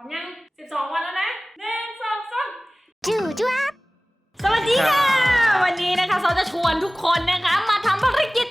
ร้อมยัง 12 วันแล้วนะหนึ่งสองสามจูจ้วบสวัสดีค่ะ วันนี้นะคะเราจะชวนทุกคนนะคะ มาทำภารกิจ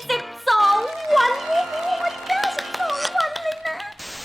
12 วันโอ้โหมันเก้า12วันเลยนะ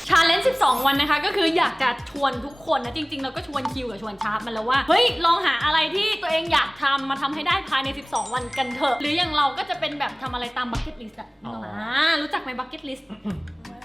ชาเลนจ์12 วันนะคะ ก็คืออยากจะชวนทุกคนนะ จริง ๆ เราก็ชวนคิวกับชวนชาร์ปมาแล้วว่า เฮ้ย ลองหาอะไรที่ตัวเองอยากทำมาทำให้ได้ภายใน 12 วันกันเถอะ หรืออย่างเราก็จะเป็นแบบทำอะไรตามบั c เก็ตลิสต์อะอ๋อ อ่ารู้จักไหมบั c เก็ตลิสต์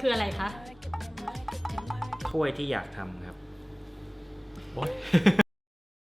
คืออะไรคะ ถ้วยที่อยากทำครับ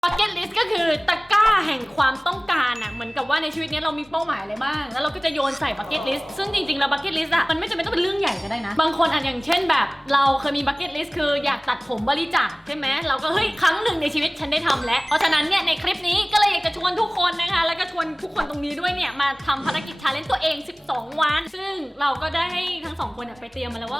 บั c เก็ตลิสต์ก็คือตะกร้าแห่งความต้องการอะเหมือนกับว่าในชีวิตนี้เรามีเป้าหมายอะไรบ้าง แล้วเราก็จะโยนใส่บั c เก็ตลิสต์ซึ่งจริงๆ แล้วบั c เก็ตลิสต์อะมันไม่จำเป็นต้องเป็นเรื่องใหญ่ก็ได้นะ บางคนอาจอย่างเช่นแบบ เราเคยมีบั c เก็ตลิสต์คืออยากตัดผมบริจาคใช่ไหมเราก็เฮ้ยครั้งหนึ่งในชีวิตฉันได้ทำแล้ว เพราะฉะนั้นเนี่ยในคลิปนี้ก็เลยอยากจะชวนทุกคนนะคะ แล้วก็ชวนทุกคนตรงนี้ด้วยเนี่ยมาทำภารกิจชาเลนจ์ตัวเอง 12 วัน ซึ่งเราก็ได้ให้ทั้งสองคนเนี่ยไปเตรียมมาแล้วว่า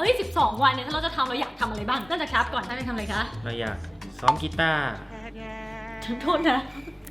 เฮ้ย12 วันเนี่ยถ้าเราจะทำเราอยากทำอะไรบ้างเริ่มจากครับก่อนท่านไปทำอะไรคะ เราอยากซ้อมกีตาร์ โทษนะ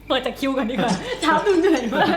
เปิดจากคิวกันดีกว่าเช้าดูเหนื่อยมาก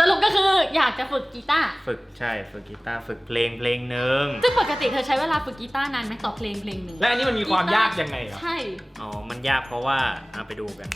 สรุปก็คืออยากจะฝึกกีตาร์ฝึกใช่ฝึกกีตาร์ฝึกเพลงเพลงหนึ่งซึ่งปกติเธอใช้เวลาฝึกกีตาร์นานไหมต่อเพลงเพลงหนึ่งและอันนี้มันมีความยากยังไงเหรอใช่ อ๋อ มันยากเพราะว่าเอาไปดูกัน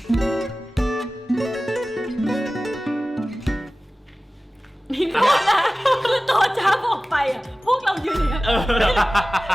นี่โทษนะคือตอนเช้าบอกไปอะพวกเรายืนอย่างเงี้ยเออ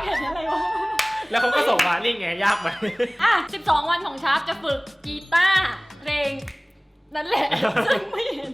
เห็นอะไรวะ แล้วเขาก็ส่งมานี่ไงยากไหม อะ 12 วันของชาร์ปจะฝึกกีตาร์เพลง นั่นแหละ ซึ่งไม่เห็น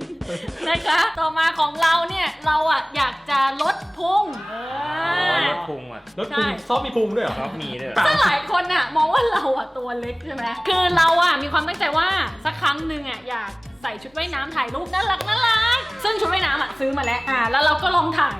นะคะ ต่อมาของเราเนี่ย เราอะ อยากจะลดพุงเออ๋ออรถพุงอะรถพุงใช่ ซอฟมีพุงด้วยเหรอชอบมีด้วยเหรอ ซึ่งหลายคนอะมองว่าเราอะตัวเล็กใช่ไหมคือเราอะมีความตั้งใจว่าสักครั้งหนึ่งอะอยากใส่ชุดว่ายน้ำถ่ายรูปน่ารักน่ารักซึ่งชุดว่ายน้ำอะซื้อมาแล้วอ่าแล้วเราก็ลองถ่าย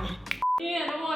เนี่ยทุกค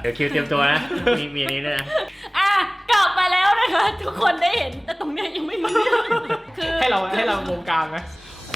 เดี๋ยวคิวเตรียมตัวนะ มีมีอันนี้ด้วยนะ อะกลับมาแล้วนะคะ ทุกคนได้เห็นแต่ตรงเนี้ยยังไม่มีคือให้เราให้เราวงการไหม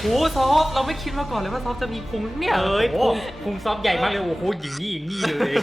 โอ้ซอฟเราไม่คิดมาก่อนเลยว่าซอฟจะมีพุงเนี่ยเอ้ยโอ้พุงพุงซอฟต์ใหญ่มากเลยโอ้โหอย่างนี้อย่างนี้เลย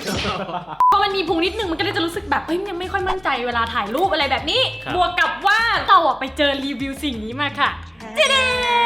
พอมันมีพุงนิดนึงมันก็เลยจะรู้สึกแบบเฮ้ยยังไม่ค่อยมั่นใจเวลาถ่ายรูปอะไรแบบนี้ครับบวกกับว่าเราอะไปเจอรีวิวสิ่งนี้มาค่ะเจเด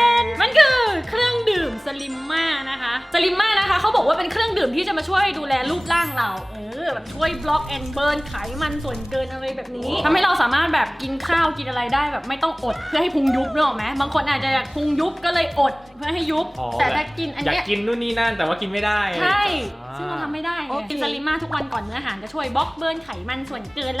น มันคือเครื่องดื่มสลิมมานะคะ สลิมมานะคะเขาบอกว่าเป็นเครื่องดื่มที่จะมาช่วยดูแลรูปร่างเรา เออแบบช่วยบล็อกแอนเบิร์นไขมันส่วนเกินอะไรแบบนี้ทำให้เราสามารถแบบกินข้าวกินอะไรได้แบบไม่ต้องอดเพื่อให้พุงยุบนึกออกไหมบางคนอาจจะอยากพุงยุบก็เลยอดเพื่อให้ยุบ อ๋อแต่ถ้ากินอันอยากเนี้ยกินนู่นนี่นั่นแต่ว่ากินไม่ได้ใช่ อ่าซึ่งเราทำไม่ได้ไงกินสลิมมาทุกวันก่อนมื้ออาหารจะช่วยบล็อกเบิร์นไขมันส่วนเกิน แ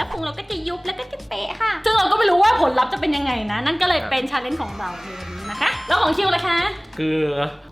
ล้วพุงเราก็จะยุบแล้วก็จะเป๊ะค่ะ ซึ่งเราก็ไม่รู้ว่าผลลัพธ์จะเป็นยังไงนะ นั่นก็เลยครับเป็นชาเลนจ์ของเราในวันนี้ นะคะ แล้วของคิวล่ะคะ คือ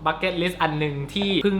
บักเก็ตลิสต์อันหนึ่งที่เพิ่ง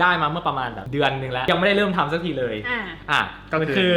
ได้มาเมื่อประมาณแบบเดือนหนึ่งแล้ว ยังไม่ได้เริ่มทำสักทีเลย อ่า อะก็คือคือ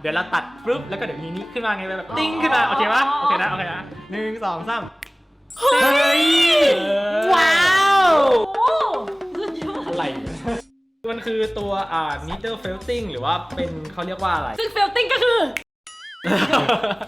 เดี๋ยวเราตัดปุ๊บแล้วก็เดี๋ยวมีนี้ขึ้นมาไงแบบติ้งขึ้นมา โอเคปะโอเคนะ โอเคนะหนึ่งสองสามเฮ้ย ว้าว โอ้สุดยอดอะไรเนี่ยมันคือตัวอ่า needle felting หรือว่าเป็นเขาเรียกว่าอะไร ซึ่งเฟลติ้งก็คือ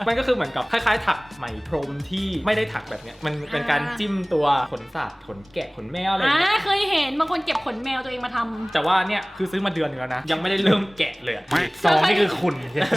มันก็คือเหมือนกับคล้ายๆ ถักไหมพรมที่ไม่ได้ถักแบบเนี้ยมันเป็นการอ่าจิ้มตัวขนสัตว์ขนแกะขนแมวอะไรออ่าย่างเงี้ยเคยเห็นบางคนเก็บขนแมวตัวเองมาทำ แต่ว่าเนี่ยคือซื้อมาเดือนหนึงแล้วนะ ยังไม่ได้เริ่มแกะเลยอะ ซองนี่คือคุณใช่ไหม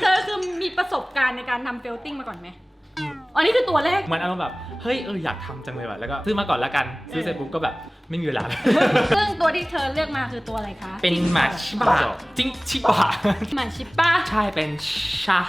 เธอคือมีประสบการณ์ในการทำเฟลติ้งมาก่อนไหม อันนี้คือตัวแรกเหมือนอารมณ์แบบเฮ้ยเอออยากทำจังเลยว่ะแล้วก็ซื้อมาก่อนแล้วกันซื้อเสร็จปุ๊บก็แบบไม่มีเวลา ซึ่งตัวที่เธอเลือกมาคือตัวอะไรคะเป็นหมาชิบะจิ้งชิบะหมาชิป้าใช่เป็นชา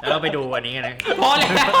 แล้วเราไปดูอันนี้กันนะพอแล้ว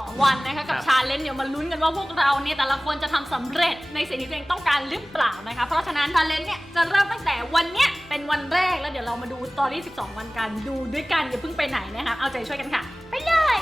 2 วันนะคะกับ ชาเลนจ์เดี๋ยวมาลุ้นกันว่าพวกเราเนี่ยแต่ละคนจะทำสำเร็จในสิ่งที่ตัวเองต้องการหรือเปล่านะคะ เพราะฉะนั้นชาเลนจ์เนี่ยจะเริ่มตั้งแต่วันเนี้ยเป็นวันแรกแล้วเดี๋ยวเรามาดูตอรี่ 12 วันกันดูด้วยกันอย่าเพิ่งไปไหนนะคะเอาใจช่วยกันค่ะ ไปเลย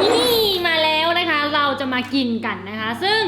นี่มาแล้วนะคะเราจะมากินกันนะคะ ซึ่ง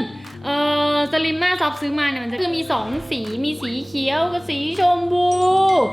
เออสลิมมาซอฟซื้อมาเนี่ยมันจะคือมี 2 สีมีสีเขียวกับสีชมพู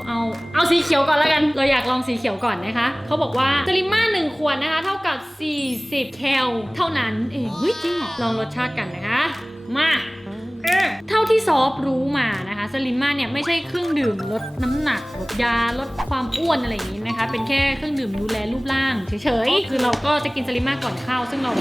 เอาเอาสีเขียวก่อนแล้วกัน เราอยากลองสีเขียวก่อนนะคะเขาบอกว่าสลิมมา1ขวดนะคะ เท่ากับ 40 แคลเท่านั้นเองเฮ้ยจริงเหรอลองรสชาติกันนะคะ มาเอ๊ะเท่าที่ซอฟรู้มานะคะสลิมมาเนี่ยไม่ใช่เครื่องดื่มลดน้ำหนักลดยาลดความอ้วนอะไรอย่างนี้นะคะ เป็นแค่เครื่องดื่มดูแลรูปร่างเฉยๆคือเราก็จะกินสลิมมาก่อนข้าวซึ่งเรา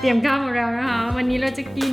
เตรียมข้าวมาแล้วนะคะ วันนี้เราจะกิน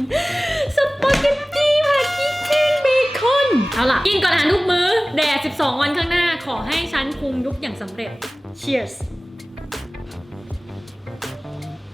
สปาเกตตี้ผัดพริกแห้งเบคอน เอาล่ะ กินก่อนอาหารทุกมื้อ แดด 12 วันข้างหน้า ขอให้ฉันคุมยุบอย่างสำเร็จ Cheers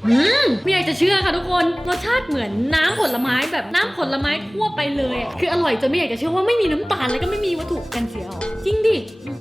อืมไม่อยากจะเชื่อค่ะทุกคน รสชาติเหมือนน้ำผลไม้แบบน้ำผลไม้ทั่วไปเลยอะคืออร่อยจนไม่อยากจะเชื่อว่าไม่มีน้ำตาลแล้วก็ไม่มีวัตถุกันเสียหรอจริงดิ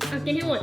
เอากินให้หมด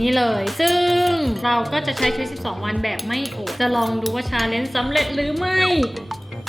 นี่เลย ซึ่งเราก็จะใช้ชีวิต 12 วันแบบไม่อด จะลองดูว่าชาเลนจ์สำเร็จหรือไม่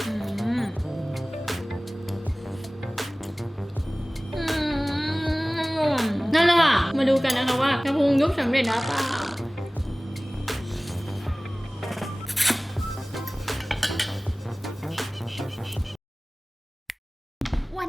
อืมอืมนั่นแหละค่ะมาดูกันนะคะว่ากระพุงยุบสำเร็จหรือเปล่า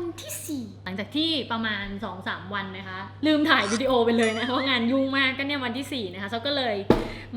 วันที่ 4 หลังจากที่ประมาณ 2-3 วันนะคะ ลืมถ่ายวิดีโอไปเลยนะคะเพราะงานยุ่งมากก็เนี่ยวันที่ 4 นะคะเขาก็เลย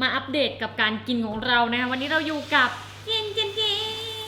มาอัปเดตกับการกินของเรานะคะวันนี้เราอยู่กับเย็นเย็นเย็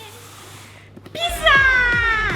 นพิซซ่า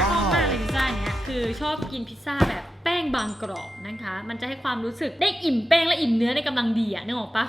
ชอบมากเลยพิซซ่าเนี้ยคือชอบกินพิซซ่าแบบแป้งบางกรอบนะคะ มันจะให้ความรู้สึกได้อิ่มแป้งและอิ่มเนื้อในกำลังดีอะนึกออกปะ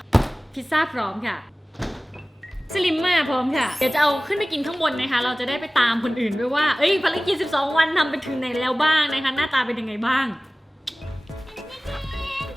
พิซซ่าพร้อมค่ะ สลิมมาพร้อมค่ะ เดี๋ยวจะเอาขึ้นไปกินข้างบนนะคะ เราจะได้ไปตามคนอื่นด้วยว่า เอ้ยภารกิจ 12 วันทำไปถึงไหนแล้วบ้างนะคะ หน้าตาเป็นยังไงบ้าง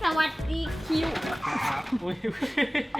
สวัสดีคิวอุ๊ย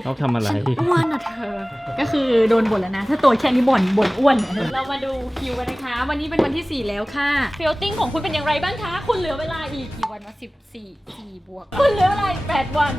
เขาทำอะไรอ้วนอะเธอ ก็คือโดนบ่นแล้วนะ ถ้าตัวแค่นี้บ่นบ่นอ้วนอะเรามาดูคิวกันนะคะ วันนี้เป็นวันที่ 4 แล้วค่ะเฟลติ้งของคุณเป็นอย่างไรบ้างคะ คุณเหลือเวลาอีกกี่วันวะ14 4บวก คุณเหลือเวลาอีก8วัน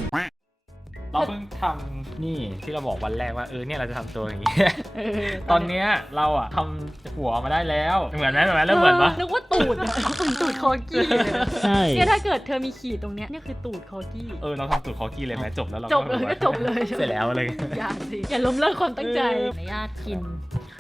เราเพิ่งทำนี่ที่เราบอกวันแรกว่าเออเนี่ยเราจะทำตัวอย่างนี้ เออตอนเนี้ยเราอะทำหัวมาได้แล้ว เหมือนไหมเหมือนไหมเริ่มเหมือนปะนึกว่าตูดอะตูดตูดคอกี้เลยใช่ เนี่ยถ้าเกิดเธอมีขีดตรงเนี้ยเนี่ยคือตูดคอกี้ เออเราทำตูดคอกี้เลยไหมจบแล้วเราจบเลยก็จบเลยเสร็จแล้วเลยอย่าสิอย่าล้มเลิกความตั้งใจเอออนุญาตกิน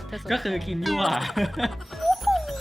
เธอสนก็คือกินยั่วเ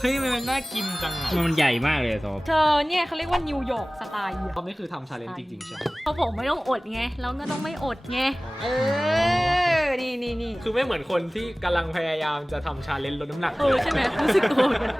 ฮ้ยมันน่ากินจังอะมันใหญ่มากเลยซอฟเธอเนี่ยเขาเรียกว่านิวยอร์กสไตล์อะรอบนี้คือทำชาเลนจ์จริงๆใช่ไหมเพราะผมไม่ต้องอดไงเราก็ต้องไม่อดไงเออนี่นี่นี่คือไม่เหมือนคนที่กำลังพยายามจะทำชาเลนจ์ลดน้ำหนักเออใช่ไหมรู้สึกตัวเหมือนกัน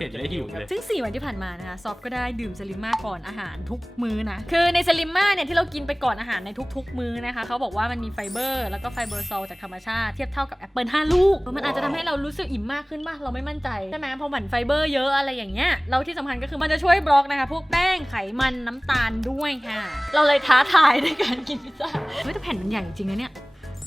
เห็นเลยหิวเลย ซึ่ง 4 วันที่ผ่านมานะคะซอฟก็ได้ดื่มสลิมมาก่อนอาหารทุกมื้อนะ คือในสลิมมาเนี่ยที่เรากินไปก่อนอาหารในทุก ๆ มื้อนะคะ เขาบอกว่ามันมีไฟเบอร์ แล้วก็ไฟเบอร์โซลจากธรรมชาติเทียบเท่ากับแอปเปิล5ลูก มันอาจจะทำให้เรารู้สึกอิ่มมากขึ้นป่ะเราไม่มั่นใจใช่ไหมเพราะเหมือนไฟเบอร์เยอะอะไรอย่างเงี้ยแล้วที่สำคัญก็คือมันจะช่วยบล็อกนะคะพวกแป้งไขมันน้ำตาลด้วยค่ะ เราเลยท้าทายในการกินพิซซ่าเฮ้ยแต่แผ่นมันใหญ่จริงนะเนี่ย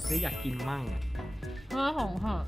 เฮ้ยอยากกินมั่งเออของเหอะ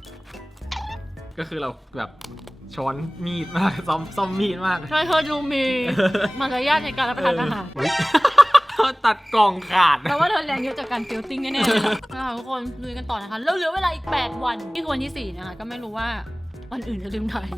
ก็คือเราแบบช้อนมีดมากซ้อมซ้อมมีดมาก ใช่เธอดูมีมารยาทในการรับประทานอาหารเอออุ๊ยตัดกล่องขาด แปลว่าเธอแรงเยอะจากการฟิลติ้งแน่ๆเลยนะคะทุกคนลุยกันต่อนะคะแล้วเหลือเวลาอีก 8 วันนี่คือวันที่4นะคะก็ไม่รู้ว่าวันอื่นจะลืมถ่าย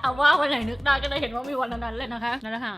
เอาว่าวันไหนนึกได้ก็เลยเห็นว่ามีวันนั้นๆเลยนะคะนั่นแหละค่ะ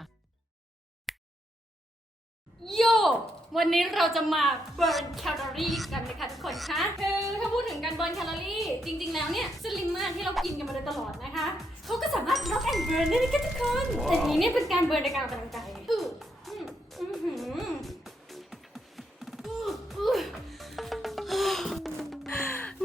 โย วันนี้เราจะมาเบิร์นแคลอรี่กันนะคะทุกคนคะคือถ้าพูดถึงการเบิร์นแคลอรี่ จริง ๆ แล้วเนี่ยสลิมมากที่เรากินกันมาโดยตลอดนะคะเขาก็สามารถรับแอนเบิร์นได้นะคะทุกคนแต่ทีนี้เนี่ยเป็นการเบิร์นในการออกกำลังกายอืออืมอื้อหืออื้ออื้อ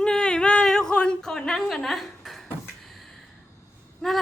เหนื่อยมากเลยทุกคนขอนั่งกันนะนั่นแห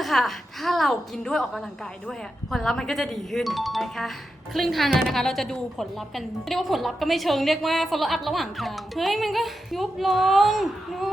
ละค่ะ ถ้าเรากินด้วยออกกำลังกายด้วยอะผลลัพธ์มันก็จะดีขึ้นนะคะ ครึ่งทางแล้วนะคะ เราจะดูผลลัพธ์กัน เรียกว่าผลลัพธ์ก็ไม่เชิงเรียกว่า follow up ระหว่างทาง เฮ้ย มันก็ยุบลงดู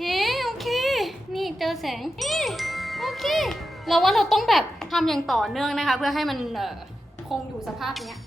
เย้โอเค นี่เจอแสงเอ๊ะโอเค เราว่าเราต้องแบบทำอย่างต่อเนื่องนะคะ เพื่อให้มันเอ่อคงอยู่สภาพเนี้ย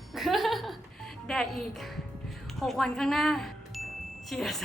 แดดอีก 6 วันข้างหน้าเชียร์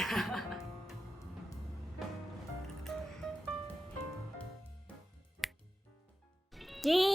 นี่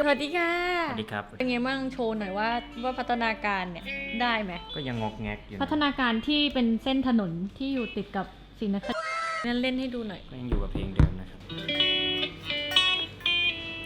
สวัสดีค่ะ สวัสดีครับ เป็นไงบ้างโชว์หน่อยว่าว่าพัฒนาการเนี่ยได้ไหม ก็ยังงอกแงกอยู่พัฒนะนาการที่เป็นเส้นถนนที่อยู่ติดกับศรีนครินทร์นั่นเล่นให้ดูหน่อย ก็ยังอยู่กับเพลงเดิมนะครับ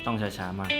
ต้องช้าๆมาก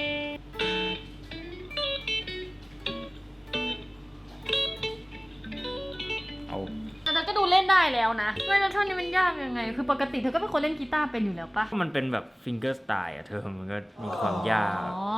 เธอก็ดูเล่นได้แล้วนะไม่แล้วท่อนนี้มันยากยังไง คือปกติเธอก็เป็นคนเล่นกีตาร์เป็นอยู่แล้วปะก็มันเป็นแบบฟิงเกอร์สไตล์อะเธอมันก็มีความยากอ๋อ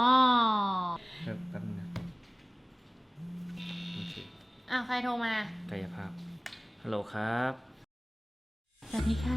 เออแป๊บนึงนะโอเคอ้าวใครโทรมากายภาพฮัลโหลครับ สวัสดีค่ะ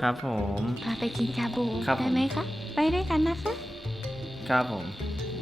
ครับผม พาไปกินชาบูครับผม ได้ไหมคะ ไปด้วยกันนะคะ ครับผม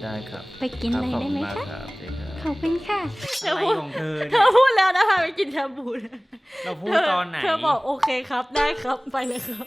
ได้ครับไปกินอะไรได้ไหมครัคะบขอบณมากครับได้ครับขอบคุณค่ะเธออะไรพูดของเธอเธเนี่ยอพูดแล้วนะคะไปกินชาบูนะเราพูดตอนไหนเธอบอกโอเคครับได้ครับไปเลยครับ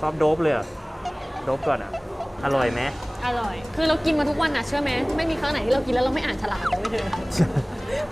ซอฟโดบเลยเหรอโดบก่อนอะอร่อยไหมออร่อย คือเรากินมาทุกวันนะเชื่อไหมไม่มีครั้งไหนที่เรากินแล้วเราไม่อ่านฉลากเลยไม่เธอ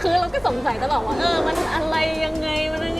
คือเราก็สงสัยตลอดว่าเออมันอะไรยังไงมันยังไงอ่าน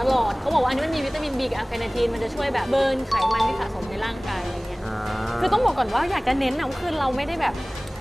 ตลอด เขาบอกว่าอันนี้มันมีวิตามิน B กับอะเฟนาทีนมันจะช่วยแบบเบิร์นไขมันที่สะสมในร่างกายอะไรเงี้ย อ่าคือต้องบอกก่อนว่าอยากจะเน้นนะว่าคือเราไม่ได้แบบ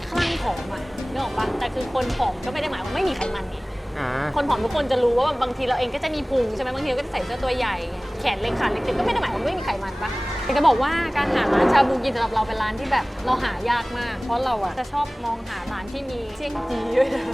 คลั่งผอมอะนึกออกปะแต่คือคนผอมก็ไม่ได้หมายว่าไม่มีไขมันนี่ อ่า คนผอมทุกคนจะรู้ว่าบางทีเราเองก็จะมีพุงใช่ไหมบางทีเราก็จะใส่เสื้อตัวใหญ่ไงแขนเล็กขาเล็กๆก็ไม่ได้หมายว่าไม่มีไขมันปะแต่จะบอกว่าการหาร้านชาบูกินสำหรับเราเป็นร้านที่แบบเราหายากมาก เพราะเราอะจะชอบมองหาร้านที่มีเสี่ยงจีด้วยนะ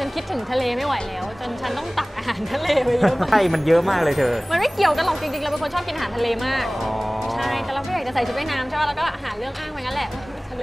ฉันคิดถึงทะเลไม่ไหวแล้ว จนฉันต้องตักอาหารทะเลไปเยอะมาก ใช่มันเยอะมากเลยเธอ มันไม่เกี่ยวกันหรอกจริงๆ เราเป็นคนชอบกินอาหารทะเลมาก อ๋อใช่ แต่เราก็อยากจะใส่ชุดว่ายน้ำใช่ป่ะแล้วก็หาเรื่องอ้างไปงั้นแหละทะเล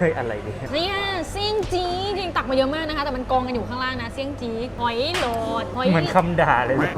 เฮ้ยอะไรเนี่ย เนี่ยเสี่ยงจีจริงตักมาเยอะมากนะคะ แต่มันกองกันอยู่ข้างล่างนะเสี่ยงจีหอยโหลดหอยเหมือนคำด่าเลยเนอะ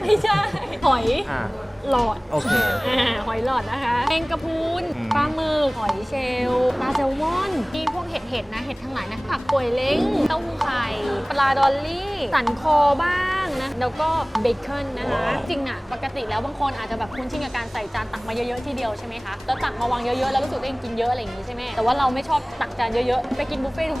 ไม่ใช่หอย อ่า หลอดโอเค อ่าหอยหลอดนะคะแมงกะพรุนอืม ปลาหมึกหอยเชลล์ปลาแซลมอนมีพวกเห็ดเห็ดๆนะเห็ดทั้งหลายนะผักป่วยเล้งเต้าหู้ไข่ปลาดอลลี่ สันคอบ้างนะ แล้วก็เบคอนนะคะ จริงอะปกติแล้วบางคนอาจจะแบบคุ้นชินกับการใส่จานตักมาเยอะๆทีเดียวใช่ไหมคะ แล้วตักมาวางเยอะๆ แล้วรู้สึกตัวเองกินเยอะอะไรอย่างงี้ใช่ไหมแต่ว่าเราไม่ชอบตักจานเยอะๆ ไปกินบุฟเฟ่ต์ทุก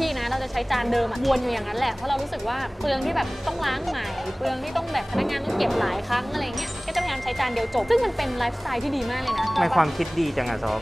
ที่นะ เราจะใช้จานเดิมอะวนอยู่อย่างนั้นแหละ เพราะเรารู้สึกว่าเปลืองที่แบบต้องล้างใหม่ เปลืองที่ต้องแบบพนักงานต้องเก็บหลายครั้งอะไรเงี้ย ก็จะพยายามใช้จานเดียวจบ ซึ่งมันเป็นไลฟ์สไตล์ที่ดีมากเลยนะทำไมความคิดดีจังอะซอฟ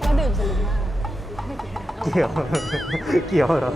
เราดื่มสลิมมากเกี่ยว เกี่ยวเหรอ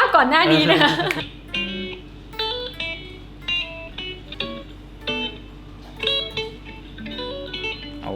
าพก่อนหน้านี้นะคะ เอา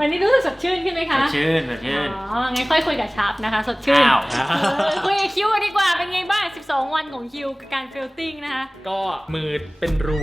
วันนี้รู้สึกสดชื่นขึ้นไหมคะชื่นสดชื่น อ๋อ งั้นค่อยคุยกับชาร์ปนะคะ สดชื่นอ้าว เออคุยกับคิวกันดีกว่า เป็นไงบ้าง 12 วันของคิวกับการเฟลติ้งนะคะ ก็มือเป็นรู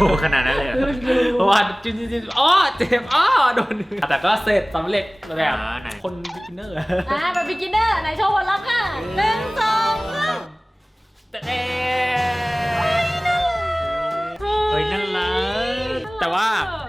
โอ้ขนาดนั้นเลยเหรอเพราะว่าจิ้มจิ้มจิ้มอ๋อเจ็บอ๋อโดนแต่ก็เสร็จสำเร็จแบบอ่าไหน คนบิ๊กเนอร์ อ่าแบบบิ๊กินเนอร์ไหนโชว์ผลลัพธ์ค่ะ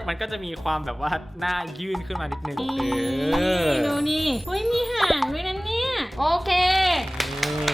มันก็จะมีความแบบว่าหน้ายื่นขึ้นมานิดนึงนี่เออดูนี่เฮ้ยมีห่างด้วยนะเนี่ย โอเคนี่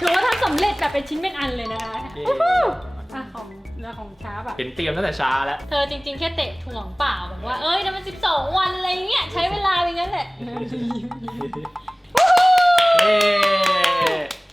ถือว่าทำสำเร็จแบบเป็นชิ้นเป็นอันเลยนะคะเย้วู้ฮู้อะของเรื่องของช้าแบบเห็นเตรียมตั้งแต่เช้าแล้ว เธอจริงๆ แค่เตะถ่วงเปล่าแบบว่า เอ้ยนั่นมัน12 วันอะไรเงี้ยใช้เวลาไปงั้นแหละเย้อะ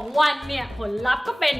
2 วันเนี่ยผลลัพธ์ก็เป็น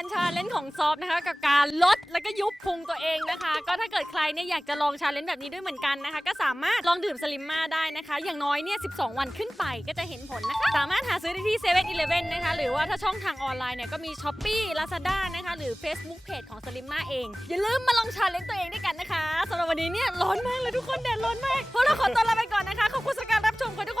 านชาเลนจ์ของซอฟนะคะ กับการลดแล้วก็ยุบพุงตัวเองนะคะ ก็ถ้าเกิดใครเนี่ยอยากจะลองชาเลนจ์แบบนี้ด้วยเหมือนกันนะคะ ก็สามารถลองดื่มสลิมมาได้นะคะ อย่างน้อยเนี่ย 12 วันขึ้นไปก็จะเห็นผลนะคะ สามารถหาซื้อได้ที่เซเว่นอีเลเว่นนะคะ หรือว่าถ้าช่องทางออนไลน์เนี่ยก็มีช้อปปี้ลาซาด้านะคะ หรือ Facebook Page ของสลิมมาเอง อย่าลืมมาลองชาเลนจ์ตัวเองด้วยกันนะคะสำหรับวันนี้เนี่ยร้อนมากเลยทุกคนแดดร้อนมากพวกเราขอตัวลาไปก่อนนะคะขอบคุณสำหรับการรับชมขอทุกค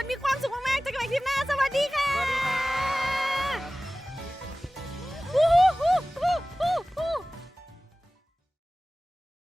นมีความสุขมากๆเจอกันใหม่คลิปหน้าสวัสดีค่ะ